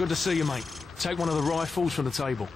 Good to see you, mate. Take one of the rifles from the table.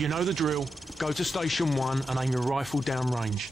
You know the drill. Go to station one and aim your rifle down range.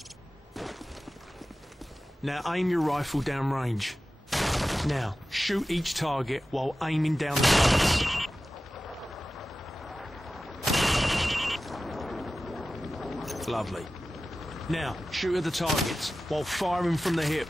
Now aim your rifle down range. Now, shoot each target while aiming down the sights. Lovely. Now, shoot at the targets while firing from the hip.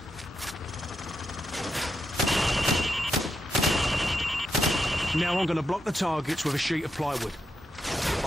Now I'm going to block the targets with a sheet of plywood.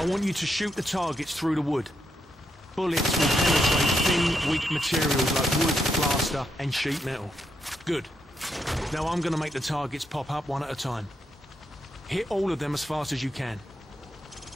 I want you to shoot the targets through the wood. Bullets will penetrate thin, weak materials like wood, plaster and sheet metal. Good. Now I'm going to make the targets pop up one at a time. Hit all of them as fast as you can.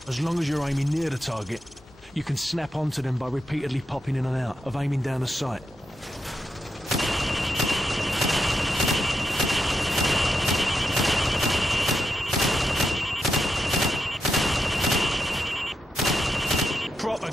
As long as you're aiming near the target, you can snap onto them by repeatedly popping in and out of aiming down the sight.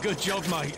Good job, mate.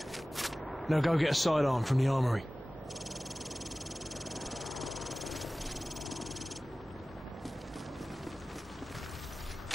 Now go get a sidearm from the armory.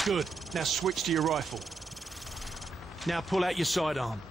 Good. Now switch to your rifle. Now pull out your sidearm.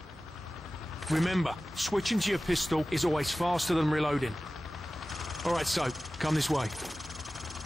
Remember, switching to your pistol is always faster than reloading. All right, so, come this way.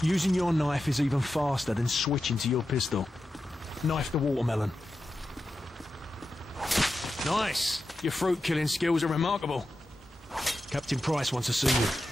Using your knife is even faster than switching to your pistol. Knife the watermelon. Nice! Your fruit killing skills are remarkable. Captain Price wants to see you.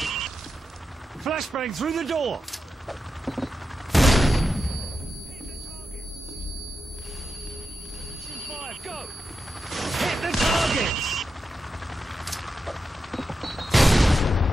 Flashbang through the door!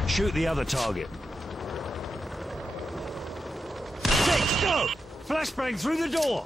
Shoot the other target. Six, go! Flashbang through the door!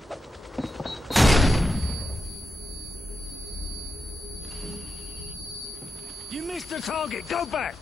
You missed the target, go back!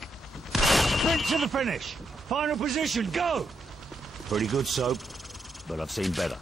Sprint to the finish! Final position, go! Pretty good, Soap, but I've seen better.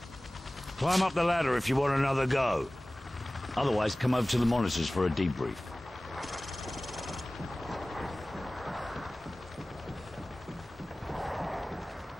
Climb up the ladder if you want another go. Otherwise, come over to the monitors for a debrief.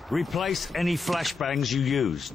Replace any flashbangs you used.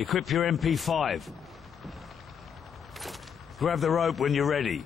Equip your MP5. Grab the rope when you're ready.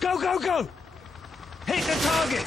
Go, go, go! Hit the target!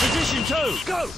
Position two, go!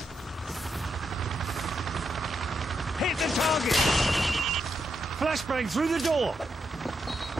Hit the target! Flashbang through the door!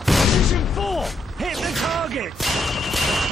Position four, hit the target!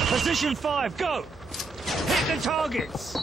Position five, go! Hit the targets!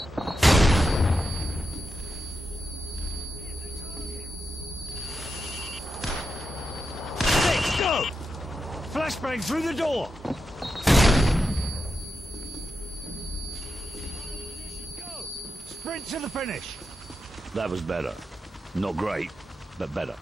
Six, go! Flashbang through the door! To the finish! That was better. Not great, but better.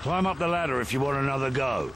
Climb up the ladder if you want another go.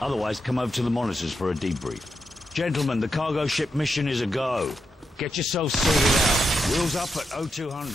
Otherwise, come over to the monitors for a debrief. Gentlemen, the cargo ship mission is a go. Get yourselves sorted out. Wheels up at 0200.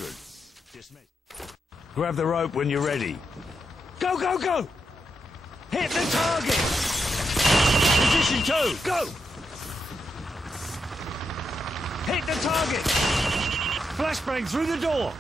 Dismiss. Grab the rope when you're ready. Go, go, go! Hit the target! Position two, go! Hit the target! Flashbang through the door!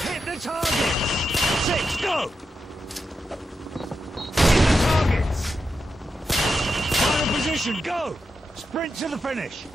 Hit the target! Six, go! Hit the targets! Final position, go! Sprint to the finish!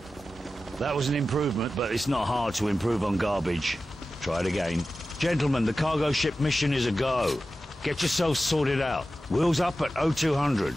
That was an improvement, but it's not hard to improve on garbage. Try it again. Gentlemen, the cargo ship mission is a go. Get yourselves sorted out. Wheels up at 0200.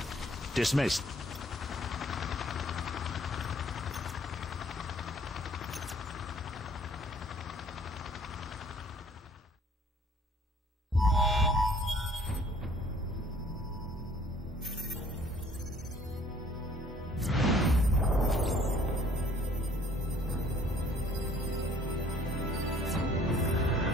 Dismissed.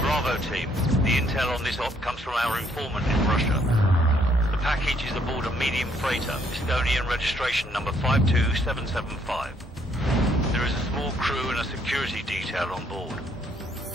Bravo team. The intel on this op comes from our informant in Russia. The package is aboard a medium freighter, Estonian registration number 52775. There is a small crew and a security detail on board.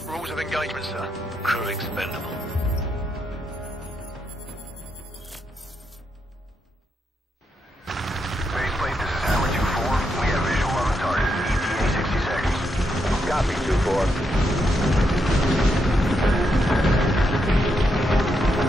Rules of engagement, sir. Crew expendable.